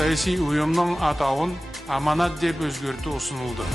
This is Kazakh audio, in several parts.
саяси ұйымның атауын аманат деп өзгерту ұсынылды.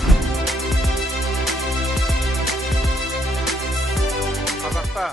Қазақта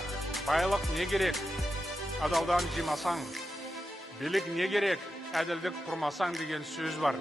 байлық не керек адалдан жимасаң билік не керек әділдік құрмасаң деген сөз бар.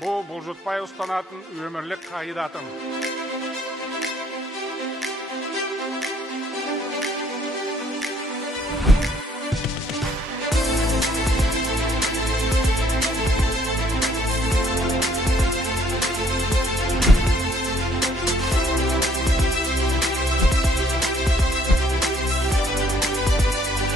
Бұл бұлжытпай ұстанатын өмірлік қағидатым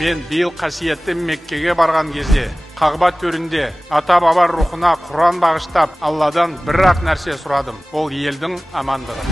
мен биыл қасиетті меккеге барған кезде қағба төрінде ата баба рухына құран бағыштап алладан бір ақ нәрсе сұрадым. Ол елдің амандығы.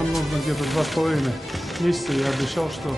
Нужно где-то два с половиной месяца. Я обещал, что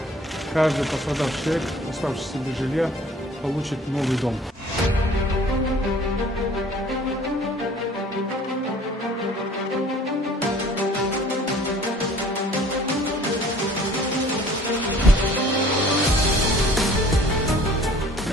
Каждый пострадавший человек, оставшийся без жилья, получит новый дом.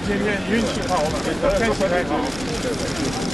今天运气好，我们天气还好。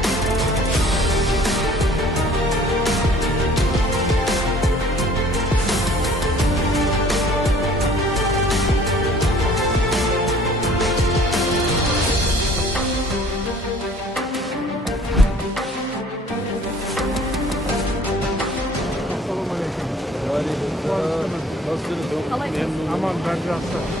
Nasılsınız? Kolay gelsin. Aman ben rastladım.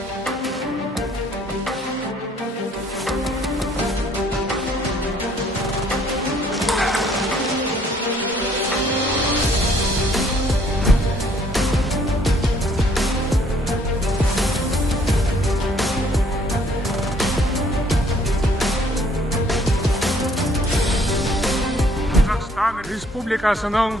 Республикасының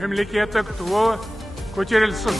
мемлекеттік туы көтерілсін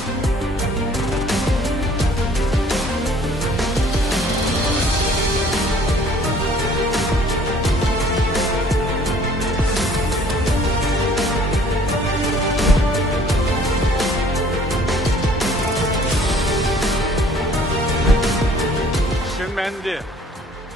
шын мәнінде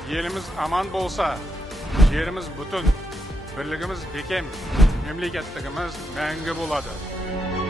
еліміз аман болса жеріміз бүтін бірлігіміз бекем мемлекеттігіміз мәңгі болады.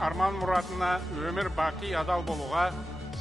Арман мұратына өмір бақи адал болуға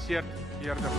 серт бердім.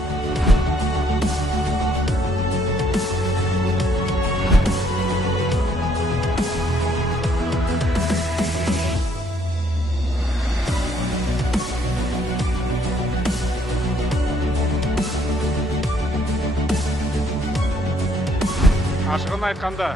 Ашығын айтқанда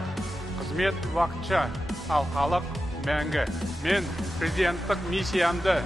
қызмет уақытша ал халық мәңгі. Мен президенттік миссиямды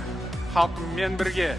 халқыммен бірге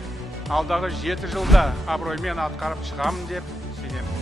алдағы жеті жылда абыроймен атқарып шығамын деп сенемін.